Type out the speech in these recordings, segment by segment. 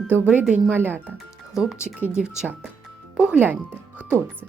Добрий день, малята, хлопчики дівчата. Погляньте, хто це?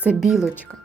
Це білочка.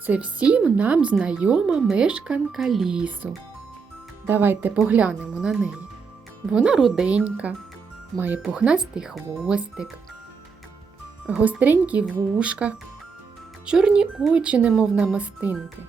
Це всім нам знайома мешканка лісу. Давайте поглянемо на неї. Вона руденька, має пухнастий хвостик, гостренькі вушка, чорні очі, немов намистинки.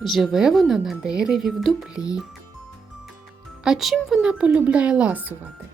Живе вона на дереві в дуплі. А чим вона полюбляє ласувати?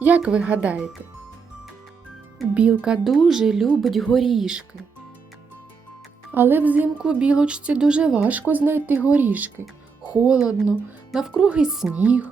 Як ви гадаєте? Білка дуже любить горішки. Але взимку білочці дуже важко знайти горішки. Холодно, навкруги сніг.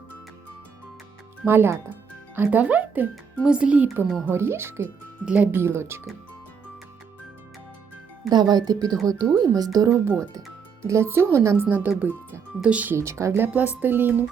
Малята, а давайте ми зліпимо горішки для білочки. Давайте підготуємось до роботи. Для цього нам знадобиться дощечка для пластиліну,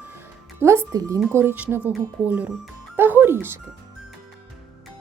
пластилін коричневого кольору та горішки.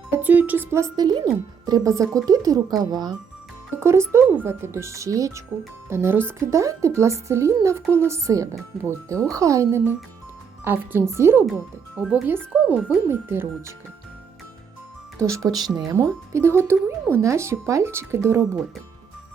Працюючи з пластиліном, треба закотити рукава, використовувати дощечку та не розкидайте пластилін навколо себе, будьте охайними. А в кінці роботи обов'язково вимийте ручки. Тож почнемо, підготуємо наші пальчики до роботи.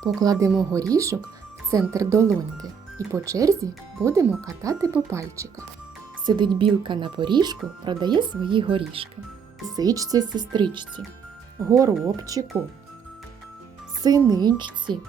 Покладемо горішок центр долоньки і по черзі будемо катати по пальчиках. Сидить білка на поріжку, продає свої горішки. Сичці сестричці, горобчику, синичці,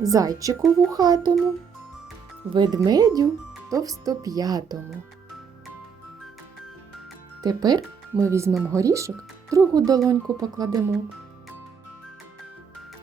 зайчику вухатому, ведмедю товстоп'ятому. Тепер ми візьмемо горішок, другу долоньку покладемо.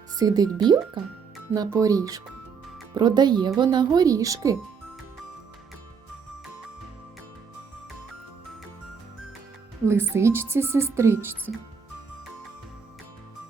Сидить білка на поріжку, продає вона горішки. Лисичці сестричці,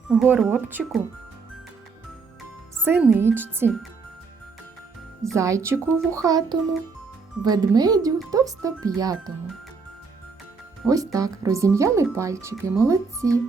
горобчику, синичці, зайчику вухатому, ведмедю товстоп'ятому. Ось так розім'яли пальчики, молодці.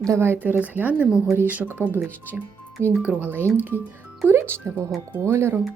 Давайте розглянемо горішок поближче. Він кругленький, коричневого кольору,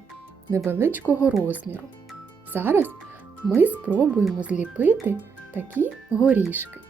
невеличкого розміру. Зараз ми спробуємо зліпити такі горішки.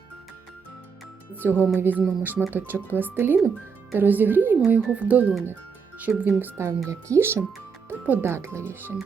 З цього ми візьмемо шматочок пластиліну та розігріємо його в долонях, щоб він став м'якішим та податливішим.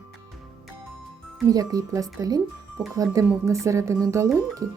М'який пластилін покладемо на середину долоньки,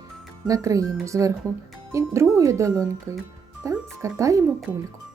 накриємо зверху і другою долонькою та скатаємо кульку.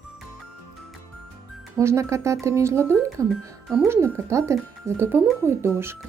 Можна катати між ладоньками, а можна катати за допомогою дошки.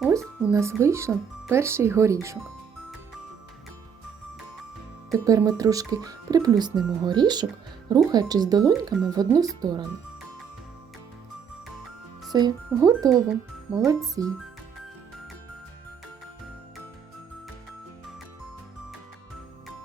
Ось у нас вийшов перший горішок. Тепер ми трошки приплюснемо горішок, рухаючись долоньками в одну сторону. Все, готово. Молодці.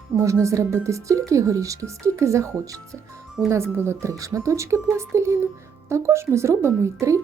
Можна зробити стільки горішків, скільки захочеться. У нас було три шматочки пластиліну, також ми зробимо і три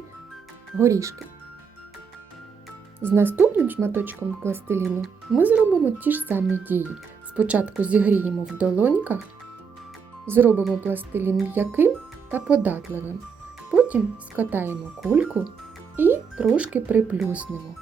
горішки. З наступним шматочком пластиліну ми зробимо ті ж самі дії. Спочатку зігріємо в долоньках, зробимо пластилін м'яким та податливим. Потім скатаємо кульку і трошки приплюснемо.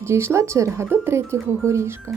Дійшла черга до третього горішка.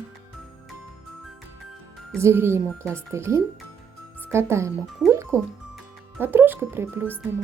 Зігріємо пластилін, скатаємо кульку та трошки приплюснемо.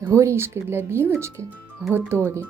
Горішки для білочки готові.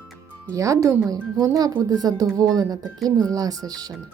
Я думаю, вона буде задоволена такими ласощами.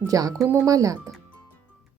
Дякуємо, малята!